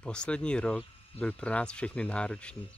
Poslední rok byl pro nás všechny náročný.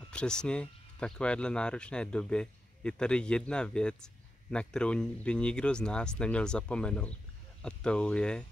A přesně v takovéhle náročné době je tady jedna věc, na kterou by nikdo z nás neměl zapomenout. A to je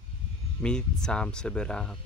mít sám sebe rád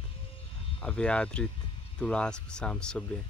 a vyjádřit tu lásku sám sobě.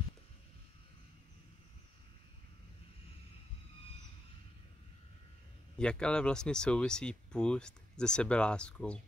Jak ale vlastně souvisí půst se sebeláskou?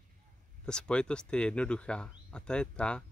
Ta spojitost je jednoduchá a ta je ta,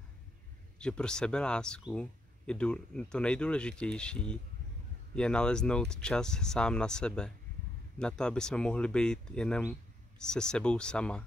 že pro sebelásku je to nejdůležitější je naleznout čas sám na sebe. Na to, aby jsme mohli být jenom se sebou sama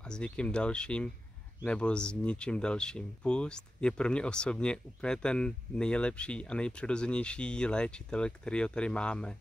a s někým dalším nebo s ničím dalším. Půst je pro mě osobně úplně ten nejlepší a nejpřirozenější léčitel, který ho tady máme.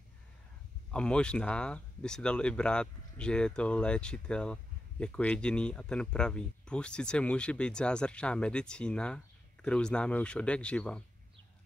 A možná by se dalo i brát, že je to léčitel jako jediný a ten pravý. Půst sice může být zázračná medicína, kterou známe už od jak živa,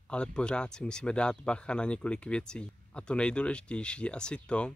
ale pořád si musíme dát bacha na několik věcí. A to nejdůležitější je asi to,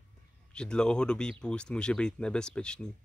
že dlouhodobý půst může být nebezpečný.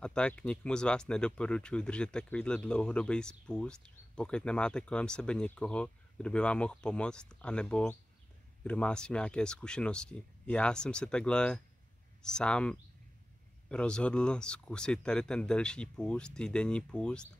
A tak nikomu z vás nedoporučuji držet takovýhle dlouhodobý spůst, pokud nemáte kolem sebe někoho, kdo by vám mohl pomoct, anebo kdo má s tím nějaké zkušenosti. Já jsem se takhle sám rozhodl zkusit tady ten delší půst, týdenní půst,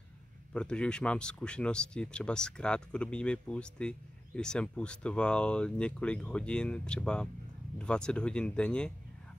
protože už mám zkušenosti třeba s krátkodobými půsty, kdy jsem půstoval několik hodin, třeba 20 hodin denně,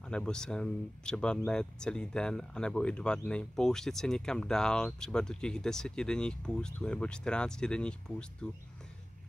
anebo jsem třeba ne celý den, anebo i dva dny. Pouštět se někam dál, třeba do těch desetidenních půstů nebo 14 denních půstů.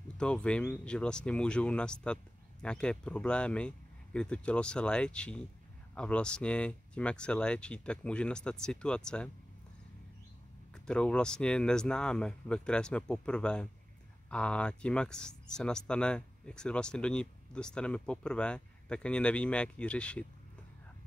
U toho vím, že vlastně můžou nastat nějaké problémy, kdy to tělo se léčí a vlastně tím, jak se léčí, tak může nastat situace, kterou vlastně neznáme, ve které jsme poprvé. A tím, jak se nastane, jak se vlastně do ní dostaneme poprvé, tak ani nevíme, jak ji řešit.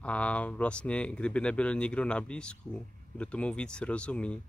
A vlastně, kdyby nebyl nikdo na blízku, kdo tomu víc rozumí,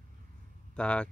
tak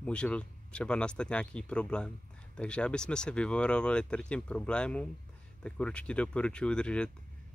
může třeba nastat nějaký problém. Takže aby jsme se vyvarovali tady tím problémům, tak určitě doporučuji držet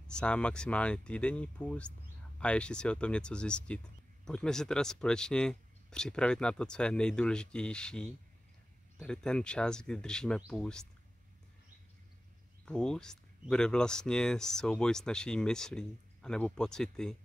sám maximálně týdenní půst a ještě si o tom něco zjistit. Pojďme se teda společně připravit na to, co je nejdůležitější, tady ten čas, kdy držíme půst. Půst bude vlastně souboj s naší myslí, anebo pocity.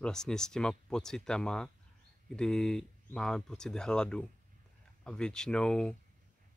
Vlastně s těma pocitama, kdy máme pocit hladu. A většinou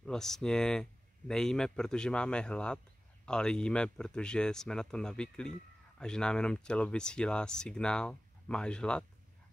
vlastně nejíme, protože máme hlad, ale jíme, protože jsme na to navyklí a že nám jenom tělo vysílá signál, máš hlad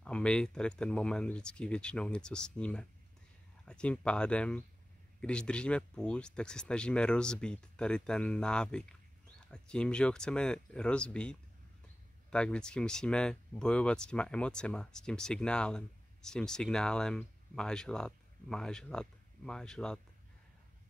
a my tady v ten moment vždycky většinou něco sníme. A tím pádem, když držíme půst, tak se snažíme rozbít tady ten návyk. A tím, že ho chceme rozbít, tak vždycky musíme bojovat s těma emocema, s tím signálem. S tím signálem máš hlad, máš hlad, máš hlad.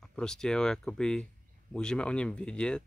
A prostě ho jakoby můžeme o něm vědět,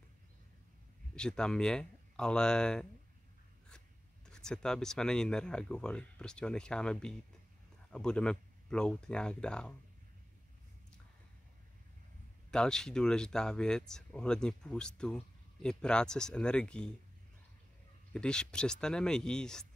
že tam je, ale chcete, aby jsme na něj nereagovali. Prostě ho necháme být a budeme plout nějak dál. Další důležitá věc ohledně půstu je práce s energií. Když přestaneme jíst,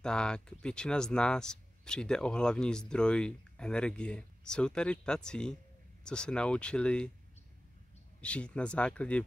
tak většina z nás přijde o hlavní zdroj energie. Jsou tady tací, co se naučili žít na základě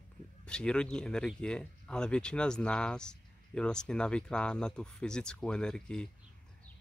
přírodní energie, ale většina z nás je vlastně navyklá na tu fyzickou energii,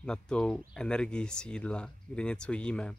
na tu energii sídla, kdy něco jíme.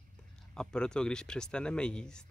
A proto, když přestaneme jíst,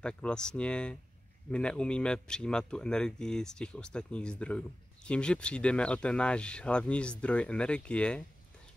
tak vlastně my neumíme přijímat tu energii z těch ostatních zdrojů. Tím, že přijdeme o ten náš hlavní zdroj energie,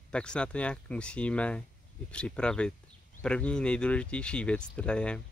tak se na to nějak musíme i připravit. První nejdůležitější věc teda je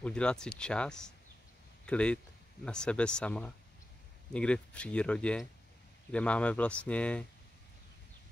udělat si čas, klid na sebe sama, někde v přírodě, kde máme vlastně,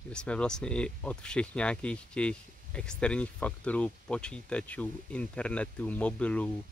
kde jsme vlastně i od všech nějakých těch externích faktorů, počítačů, internetu, mobilů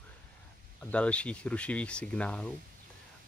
a dalších rušivých signálů,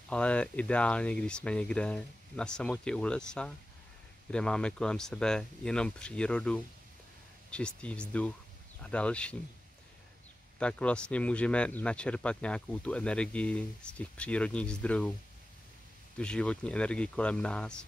ale ideálně, když jsme někde na samotě u lesa, kde máme kolem sebe jenom přírodu, čistý vzduch a další, tak vlastně můžeme načerpat nějakou tu energii z těch přírodních zdrojů, tu životní energii kolem nás,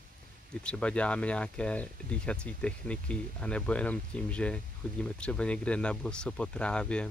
kdy třeba děláme nějaké dýchací techniky, anebo jenom tím, že chodíme třeba někde na boso po trávě,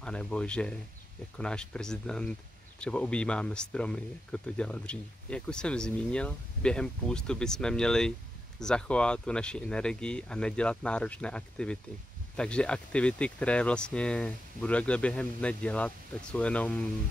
anebo že jako náš prezident třeba objímáme stromy, jako to dělal dřív. Jak už jsem zmínil, během půstu bychom měli zachovat tu naši energii a nedělat náročné aktivity. Takže aktivity, které vlastně budu takhle během dne dělat, tak jsou jenom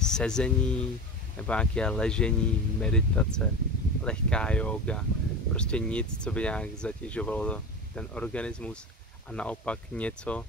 sezení nebo nějaké ležení, meditace, lehká yoga, prostě nic, co by nějak zatěžovalo ten organismus a naopak něco,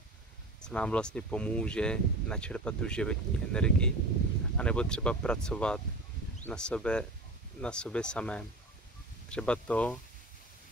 co nám vlastně pomůže načerpat tu životní energii, anebo třeba pracovat na sebe, na sobě samém. Třeba to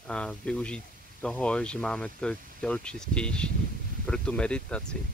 a využít toho, že máme to tělo čistější pro tu meditaci,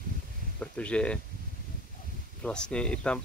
protože vlastně i tam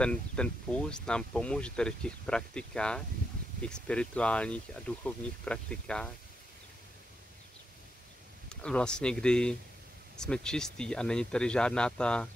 ten, ten půst nám pomůže tady v těch praktikách, těch spirituálních a duchovních praktikách, vlastně kdy jsme čistí a není tady žádná ta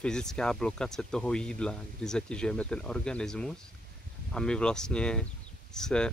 fyzická blokace toho jídla, kdy zatěžujeme ten organismus a my vlastně se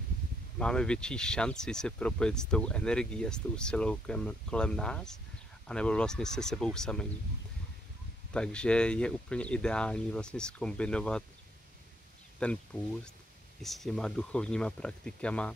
máme větší šanci se propojit s tou energií a s tou silou kolem nás, anebo vlastně se sebou samým. Takže je úplně ideální vlastně skombinovat ten půst i s těma duchovníma praktikama,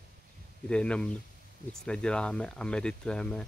kde jenom nic neděláme a meditujeme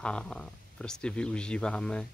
a prostě využíváme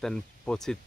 ten pocit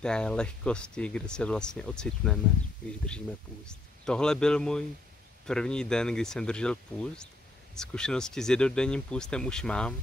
té lehkosti, kde se vlastně ocitneme, když držíme půst. Tohle byl můj první den, kdy jsem držel půst. Zkušenosti s jednodenním půstem už mám,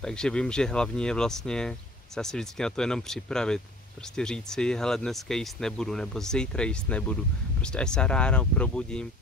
takže vím, že hlavní je vlastně se asi vždycky na to jenom připravit. Prostě říct si, hele, dneska jíst nebudu, nebo zítra jíst nebudu. Prostě až se ráno probudím,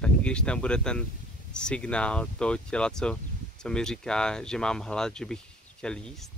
tak i když tam bude ten signál toho těla, co, co mi říká, že mám hlad, že bych chtěl jíst,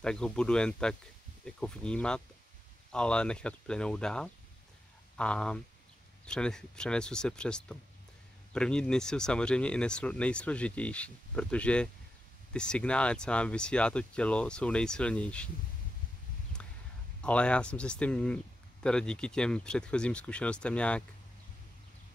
tak ho budu jen tak jako vnímat, ale nechat plynout dál a přenesu se přes to. První dny jsou samozřejmě i nejsložitější, protože ty signály, co nám vysílá to tělo, jsou nejsilnější. Ale já jsem se s tím, teda díky těm předchozím zkušenostem nějak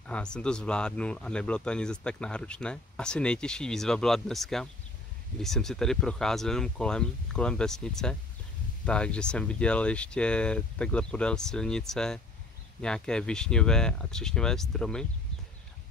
a jsem to zvládnul a nebylo to ani zase tak náročné. Asi nejtěžší výzva byla dneska, když jsem si tady procházel jenom kolem, kolem vesnice, takže jsem viděl ještě takhle podél silnice nějaké višňové a třešňové stromy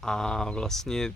a vlastně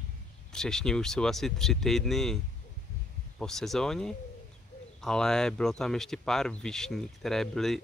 třešně už jsou asi tři týdny po sezóně, ale bylo tam ještě pár višní, které byly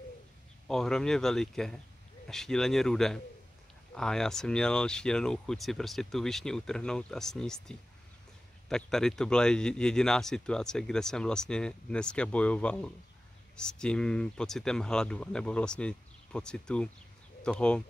ohromně veliké a šíleně rudé. A já jsem měl šílenou chuť si prostě tu višni utrhnout a sníst jí. Tak tady to byla jediná situace, kde jsem vlastně dneska bojoval s tím pocitem hladu, nebo vlastně pocitu toho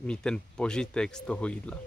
mít ten požitek z toho jídla.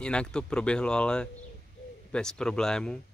Jinak to proběhlo ale bez problému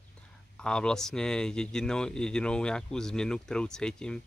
a vlastně jedinou, jedinou nějakou změnu, kterou cítím,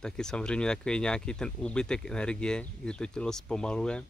tak je samozřejmě takový nějaký ten úbytek energie, kdy to tělo zpomaluje.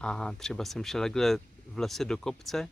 A třeba jsem šel takhle v lese do kopce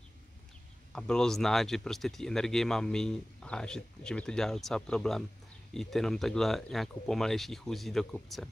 a bylo znát, že prostě té energie mám mý a že, že mi to dělá docela problém jít jenom takhle nějakou pomalejší chůzí do kopce.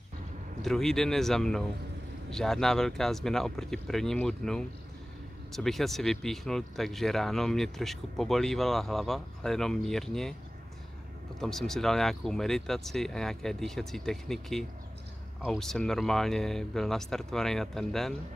Druhý den je za mnou. Žádná velká změna oproti prvnímu dnu, co bych asi vypíchnul, takže ráno mě trošku pobolívala hlava, ale jenom mírně. Potom jsem si dal nějakou meditaci a nějaké dýchací techniky a už jsem normálně byl nastartovaný na ten den.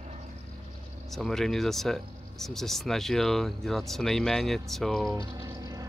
Samozřejmě zase jsem se snažil dělat co nejméně, co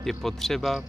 je potřeba,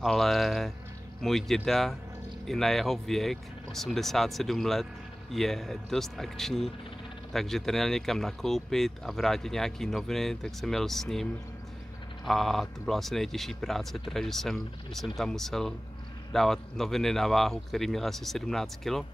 ale můj děda i na jeho věk, 87 let, je dost akční takže ten měl někam nakoupit a vrátit nějaký noviny, tak jsem měl s ním a to byla asi nejtěžší práce, teda, že, jsem, že jsem tam musel dávat noviny na váhu, který měl asi 17 kg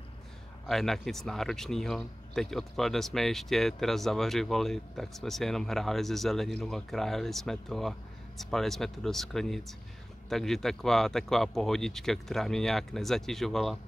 a jednak nic náročného. Teď odpoledne jsme ještě teda zavařivali, tak jsme si jenom hráli ze zeleninou a krájeli jsme to a spali jsme to do sklenic. Takže taková, taková pohodička, která mě nějak nezatěžovala.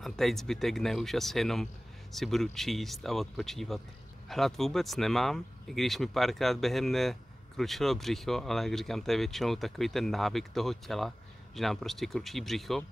A teď zbytek dne už asi jenom si budu číst a odpočívat. Hlad vůbec nemám, i když mi párkrát během dne kručilo břicho, ale jak říkám, to je většinou takový ten návyk toho těla, že nám prostě kručí břicho.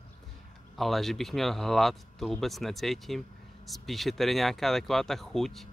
Ale že bych měl hlad, to vůbec necítím. Spíše tady nějaká taková ta chuť,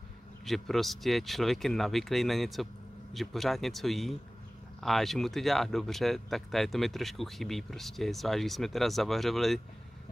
že prostě člověk je navyklý na něco, že pořád něco jí a že mu to dělá dobře, tak tady to mi trošku chybí prostě. Zvlášť, jsme teda zavařovali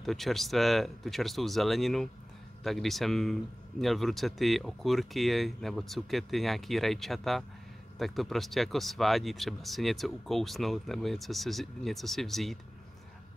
to čerstvé, tu čerstvou zeleninu, tak když jsem měl v ruce ty okurky nebo cukety, nějaký rajčata, tak to prostě jako svádí, třeba si něco ukousnout nebo něco si, něco si vzít.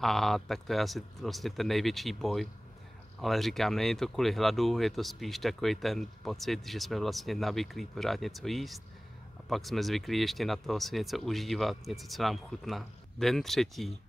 A tak to je asi vlastně ten největší boj. Ale říkám, není to kvůli hladu, je to spíš takový ten pocit, že jsme vlastně navyklí pořád něco jíst a pak jsme zvyklí ještě na to si něco užívat, něco, co nám chutná. Den třetí.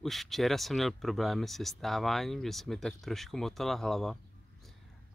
Už včera jsem měl problémy se stáváním, že se mi tak trošku motala hlava,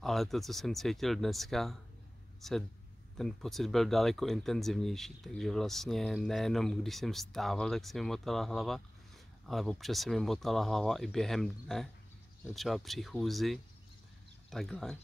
ale to, co jsem cítil dneska, se ten pocit byl daleko intenzivnější, takže vlastně nejenom když jsem stával, tak se mi motala hlava, ale občas se mi motala hlava i během dne, třeba při chůzi, takhle.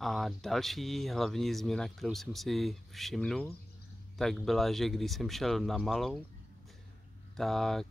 A další hlavní změna, kterou jsem si všimnul, tak byla, že když jsem šel na malou, tak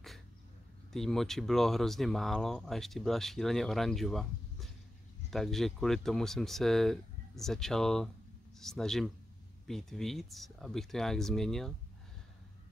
té moči bylo hrozně málo a ještě byla šíleně oranžová. Takže kvůli tomu jsem se začal snažím pít víc, abych to nějak změnil.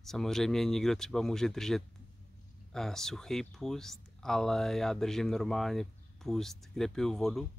Samozřejmě někdo třeba může držet uh, suchý půst, ale já držím normálně půst, kde piju vodu,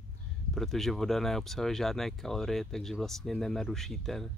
protože voda neobsahuje žádné kalorie, takže vlastně nenaruší ten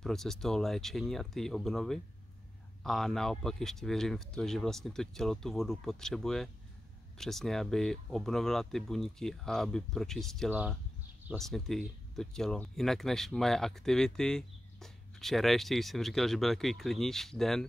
proces toho léčení a té obnovy. A naopak ještě věřím v to, že vlastně to tělo tu vodu potřebuje, přesně aby obnovila ty buňky a aby pročistila vlastně ty, to tělo. Jinak než moje aktivity, včera ještě, když jsem říkal, že byl takový klidnější den,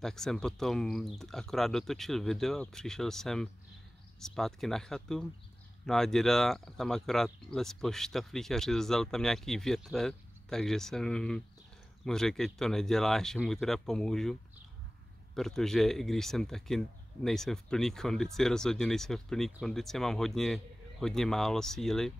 tak jsem potom akorát dotočil video a přišel jsem zpátky na chatu. No a děda tam akorát les po štaflích a řezal tam nějaký větve, takže jsem mu řekl, že to nedělá, že mu teda pomůžu. Protože i když jsem taky nejsem v plný kondici, rozhodně nejsem v plný kondici, mám hodně, hodně málo síly,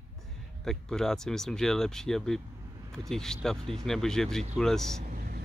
tak pořád si myslím, že je lepší, aby po těch štaflích nebo žebříku les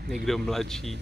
někdo mladší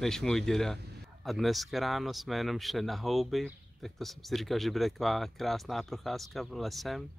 než můj děda. A dneska ráno jsme jenom šli na houby, tak to jsem si říkal, že bude taková krásná procházka v lesem,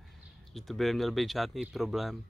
že to by neměl být žádný problém.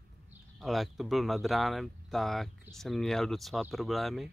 Ale jak to bylo nad ránem, tak jsem měl docela problémy.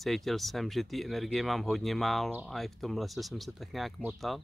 Cítil jsem, že ty energie mám hodně málo a i v tom lese jsem se tak nějak motal.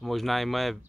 A možná i moje uh,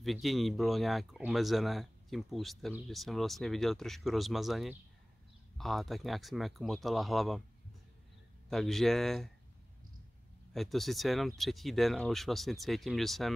vidění bylo nějak omezené tím půstem, že jsem vlastně viděl trošku rozmazaně a tak nějak se mi jako motala hlava. Takže je to sice jenom třetí den, ale už vlastně cítím, že jsem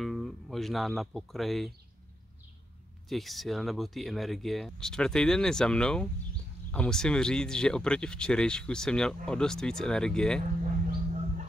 možná na pokraji těch sil nebo té energie. Čtvrtý den je za mnou a musím říct, že oproti včerejšku jsem měl o dost víc energie.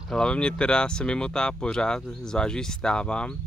Hlava mě teda se mi motá pořád, zvlášť stávám,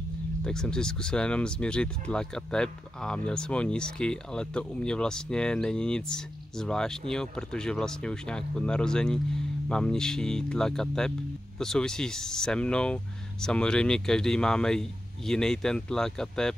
tak jsem si zkusil jenom změřit tlak a tep a měl jsem ho nízký, ale to u mě vlastně není nic zvláštního, protože vlastně už nějak od narození mám nižší tlak a tep. To souvisí se mnou, samozřejmě každý máme jiný ten tlak a tep,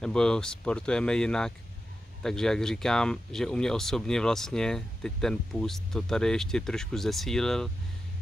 nebo sportujeme jinak, takže jak říkám, že u mě osobně vlastně teď ten půst to tady ještě trošku zesílil,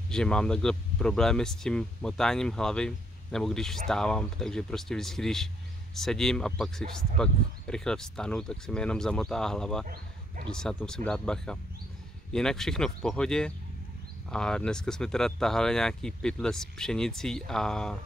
že mám takhle problémy s tím motáním hlavy, nebo když vstávám, takže prostě vždycky, když sedím a pak si pak rychle vstanu, tak se mi jenom zamotá hlava, takže se na to musím dát bacha. Jinak všechno v pohodě a dneska jsme teda tahali nějaký pytle s pšenicí a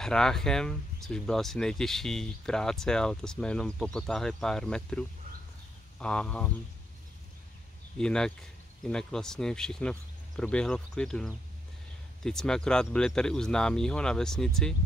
hráchem, což byla asi nejtěžší práce, ale to jsme jenom popotáhli pár metrů. A jinak, jinak vlastně všechno proběhlo v klidu. No. Teď jsme akorát byli tady u známého na vesnici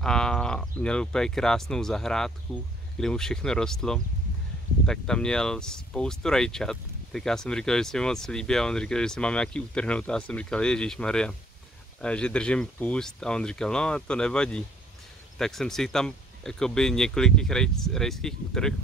a měl úplně krásnou zahrádku, kde mu všechno rostlo. Tak tam měl spoustu rajčat. Tak já jsem říkal, že se mi moc líbí a on říkal, že si mám nějaký utrhnout a já jsem říkal, Ježíš Maria, že držím půst a on říkal, no to nevadí. Tak jsem si tam jakoby několik těch rajských utrh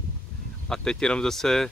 a teď jenom zase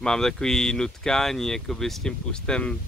mám takový nutkání jakoby s tím půstem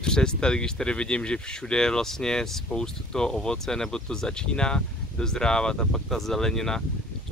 přestat, když tady vidím, že všude je vlastně spoustu toho ovoce, nebo to začíná dozrávat a pak ta zelenina,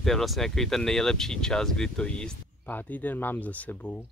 to je vlastně takový ten nejlepší čas, kdy to jíst. Pátý den mám za sebou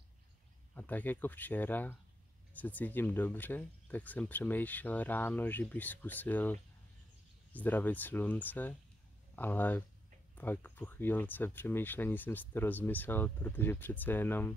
a tak jako včera se cítím dobře, tak jsem přemýšlel ráno, že bych zkusil zdravit slunce, ale pak po chvílce přemýšlení jsem si to rozmyslel, protože přece jenom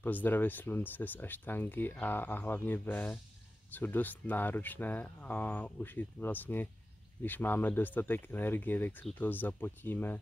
pozdravy slunce z aštangy a, a hlavně B jsou dost náročné a už vlastně, když máme dostatek energie, tak u toho zapotíme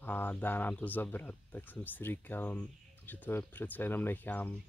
a dá nám to zabrat. Tak jsem si říkal, že to přece jenom nechám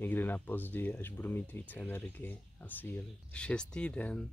někdy na později, až budu mít více energie a síly. Šestý den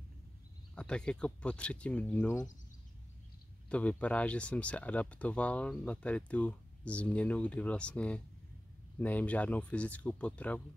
a tak jako po třetím dnu to vypadá, že jsem se adaptoval na tady tu změnu, kdy vlastně nejím žádnou fyzickou potravu.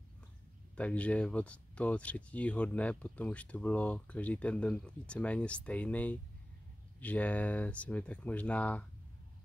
Takže od toho třetího dne potom už to bylo každý ten den víceméně stejný, že se mi tak možná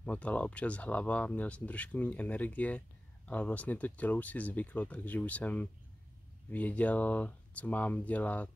motala občas hlava, měl jsem trošku méně energie, ale vlastně to tělo už si zvyklo, takže už jsem věděl, co mám dělat,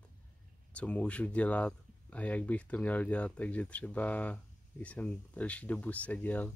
co můžu dělat a jak bych to měl dělat. Takže třeba, když jsem delší dobu seděl,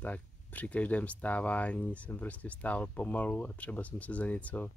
tak při každém stávání jsem prostě stával pomalu a třeba jsem se za něco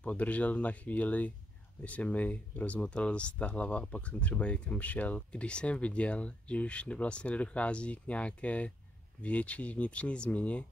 podržel na chvíli, když se mi rozmotala zase ta hlava a pak jsem třeba někam šel. Když jsem viděl, že už vlastně nedochází k nějaké větší vnitřní změně,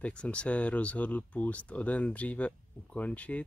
tak jsem se rozhodl půst o den dříve ukončit,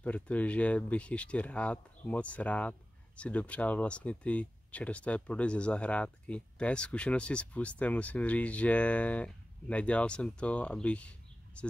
protože bych ještě rád, moc rád si dopřál vlastně ty čerstvé plody ze zahrádky. Té zkušenosti s půstem musím říct, že nedělal jsem to, abych se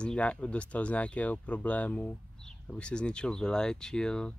dostal z nějakého problému, abych se z něčeho vyléčil,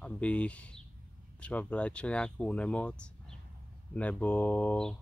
abych třeba vyléčil nějakou nemoc, nebo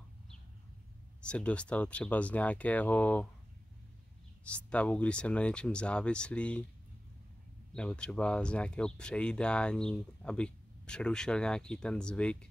se dostal třeba z nějakého stavu, kdy jsem na něčem závislý, nebo třeba z nějakého přejídání, abych přerušil nějaký ten zvyk.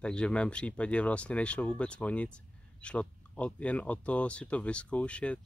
Takže v mém případě vlastně nešlo vůbec o nic, šlo o, jen o to si to vyzkoušet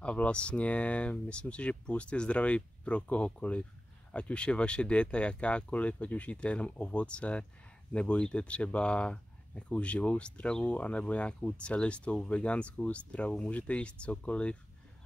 a vlastně myslím si, že půst je zdravý pro kohokoliv. Ať už je vaše dieta jakákoliv, ať už jíte jenom ovoce, nebo jíte třeba nějakou živou stravu, anebo nějakou celistou veganskou stravu, můžete jíst cokoliv,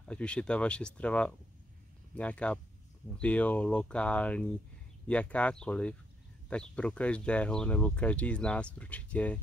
ať už je ta vaše strava nějaká bio, lokální, jakákoliv, tak pro každého nebo každý z nás určitě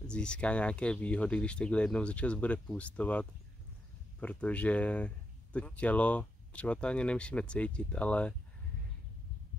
získá nějaké výhody, když takhle jednou za čas bude půstovat, protože to tělo, třeba to ani nemusíme cítit, ale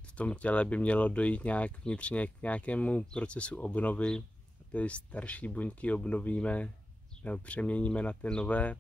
v tom těle by mělo dojít nějak vnitřně k nějakému procesu obnovy. Ty starší buňky obnovíme nebo přeměníme na ty nové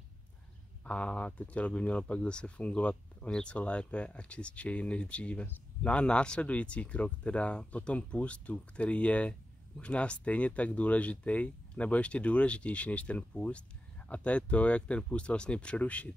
a to tělo by mělo pak zase fungovat o něco lépe a čistěji než dříve. No a následující krok teda po tom půstu, který je možná stejně tak důležitý, nebo ještě důležitější než ten půst, a to je to, jak ten půst vlastně přerušit.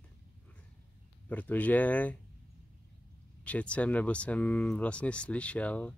Protože čet jsem nebo jsem vlastně slyšel,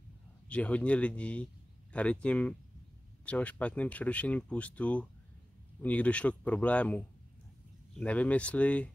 že hodně lidí tady tím třeba špatným přerušením půstu u nich došlo k problému. Nevím, jestli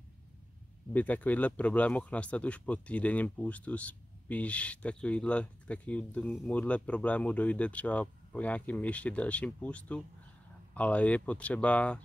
by takovýhle problém mohl nastat už po týdenním půstu, spíš takovýhle, k takovémuhle problému dojde třeba po nějakým ještě delším půstu, ale je potřeba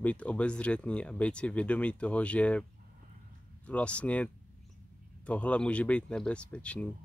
být obezřetný a být si vědomý toho, že vlastně tohle může být nebezpečný.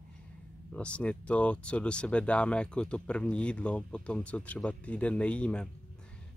Vlastně to, co do sebe dáme jako to první jídlo, po tom, co třeba týden nejíme.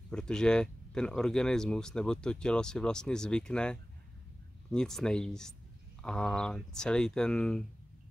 Protože ten organismus nebo to tělo si vlastně zvykne nic nejíst. A celý ten,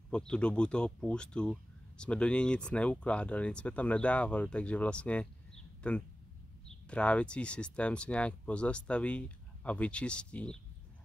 po tu dobu toho půstu, jsme do něj nic neukládali, nic jsme tam nedávali, takže vlastně ten trávicí systém se nějak pozastaví a vyčistí.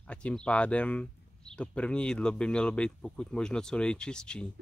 A tím pádem to první jídlo by mělo být pokud možno co nejčistší.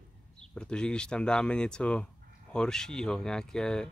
Protože když tam dáme něco horšího, nějaké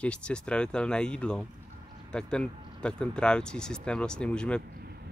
těžce stravitelné jídlo, tak ten, tak ten trávicí systém vlastně můžeme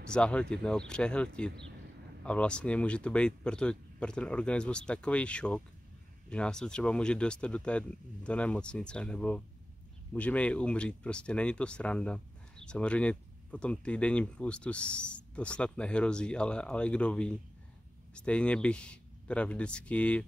zahltit nebo přehltit. A vlastně může to být pro, to, pro ten organismus takový šok, že nás to třeba může dostat do té do nemocnice, nebo můžeme i umřít, prostě není to sranda. Samozřejmě po tom týdenním půstu to snad nehrozí, ale, ale kdo ví. Stejně bych teda vždycky,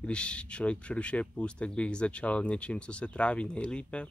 když člověk přerušuje půst, tak bych začal něčím, co se tráví nejlípe.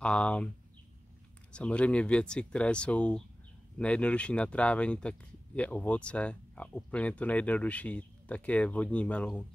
A samozřejmě věci, které jsou nejjednodušší na trávení, tak je ovoce a úplně to nejjednodušší tak je vodní meloun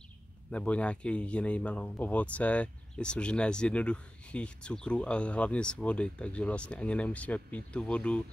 nebo nějaký jiný meloun. Ovoce je složené z jednoduchých cukrů a hlavně z vody, takže vlastně ani nemusíme pít tu vodu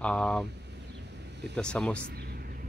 a i ta, samost,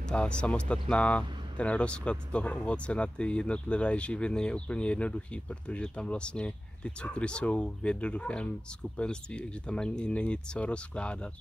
ta samostatná, ten rozklad toho ovoce na ty jednotlivé živiny je úplně jednoduchý, protože tam vlastně ty cukry jsou v jednoduchém skupenství, takže tam ani není co rozkládat.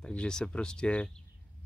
Takže se prostě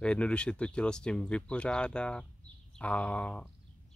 jednoduše to tělo s tím vypořádá a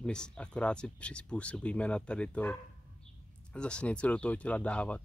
my akorát si přizpůsobíme na tady to zase něco do toho těla dávat.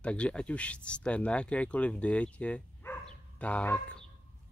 Takže ať už jste na jakékoliv dietě, tak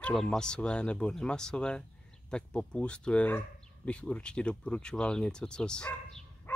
třeba masové nebo nemasové, tak po půstu je, bych určitě doporučoval něco, co s,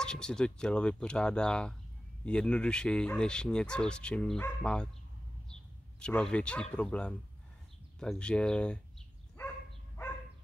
s čím si to tělo vypořádá jednodušeji, než něco, s čím má třeba větší problém. Takže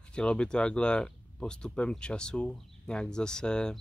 chtělo by to takhle postupem času nějak zase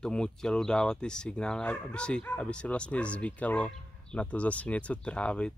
tomu tělu dávat ty signály, aby si, aby si vlastně zvykalo na to zase něco trávit.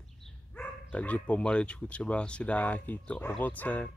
Takže pomaličku třeba si dá nějaký to ovoce,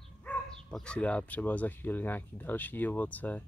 pak si dá třeba za chvíli nějaký další ovoce.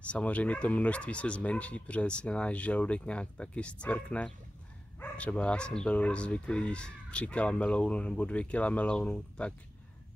Samozřejmě to množství se zmenší, protože se náš žaludek nějak taky zcvrkne. Třeba já jsem byl zvyklý 3 kg melounu nebo 2 kg melounu, tak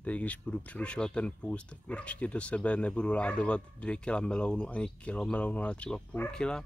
teď když budu přerušovat ten půst, tak určitě do sebe nebudu ládovat 2 kg melounu ani kilo melounu, ale třeba půl kila.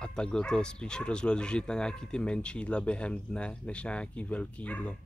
A tak do toho spíš rozložit na nějaký ty menší jídla během dne, než na nějaký velký jídlo.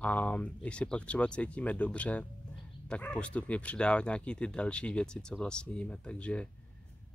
A jestli pak třeba cítíme dobře, tak postupně přidávat nějaký ty další věci, co jíme. Takže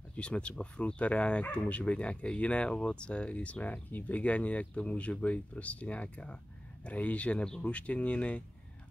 ať už jsme třeba frutariáni, jak to může být nějaké jiné ovoce, když jsme nějaký vegani, jak to může být prostě nějaká rejže nebo luštěniny,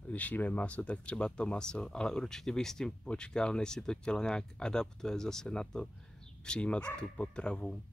když jíme maso, tak třeba to maso, ale určitě bych s tím počkal, než si to tělo nějak adaptuje zase na to přijímat tu potravu.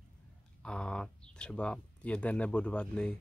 A třeba jeden nebo dva dny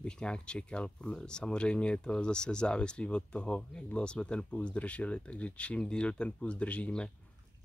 bych nějak čekal. Samozřejmě je to zase závislý od toho, jak dlouho jsme ten půst drželi, takže čím díl ten půst držíme,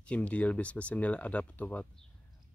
tím díl bychom se měli adaptovat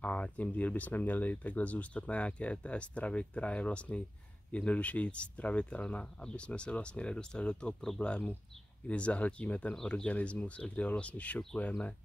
a tím díl bychom měli takhle zůstat na nějaké té stravě, která je vlastně jednoduše jít stravitelná, aby jsme se vlastně nedostali do toho problému, kdy zahltíme ten organismus a kdy ho vlastně šokujeme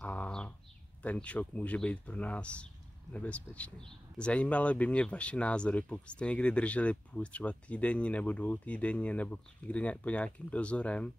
a ten šok může být pro nás nebezpečný. Zajímalo by mě vaše názory, pokud jste někdy drželi půst, třeba týdenní nebo dvou týdenní, nebo někdy po nějakým dozorem,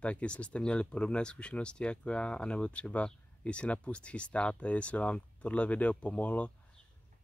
tak jestli jste měli podobné zkušenosti jako já, anebo třeba jestli na půst chystáte, jestli vám tohle video pomohlo,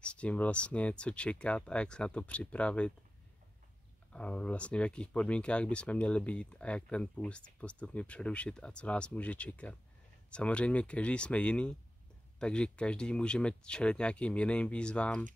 s tím vlastně, co čekat a jak se na to připravit a vlastně v jakých podmínkách bychom měli být a jak ten půst postupně přerušit a co nás může čekat. Samozřejmě každý jsme jiný, takže každý můžeme čelit nějakým jiným výzvám.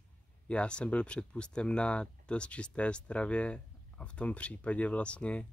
Já jsem byl před půstem na dost čisté stravě a v tom případě vlastně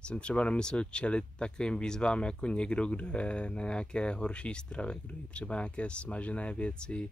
jsem třeba nemyslel čelit takovým výzvám jako někdo, kdo je na nějaké horší stravě, kdo je třeba nějaké smažené věci,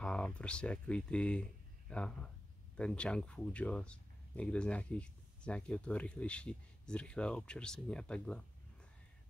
a prostě takový ty, a, ten junk food, jo, někde z, nějakých, z nějakého toho rychlejší, z rychlého občerstvení a takhle.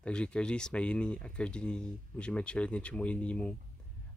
Takže každý jsme jiný a každý můžeme čelit něčemu jinému,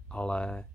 ale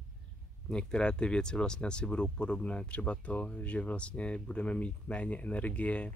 některé ty věci vlastně asi budou podobné. Třeba to, že vlastně budeme mít méně energie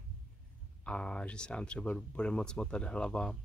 a že se nám třeba bude moc motat hlava,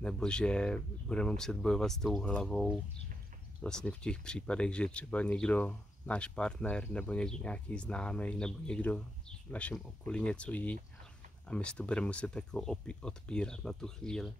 nebo že budeme muset bojovat s tou hlavou vlastně v těch případech, že třeba někdo, náš partner nebo nějaký známý nebo někdo v našem okolí něco jí a my si to budeme muset jako odpírat na tu chvíli.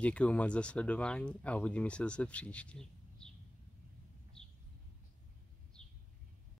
Děkuji moc za sledování a uvidíme se zase příště.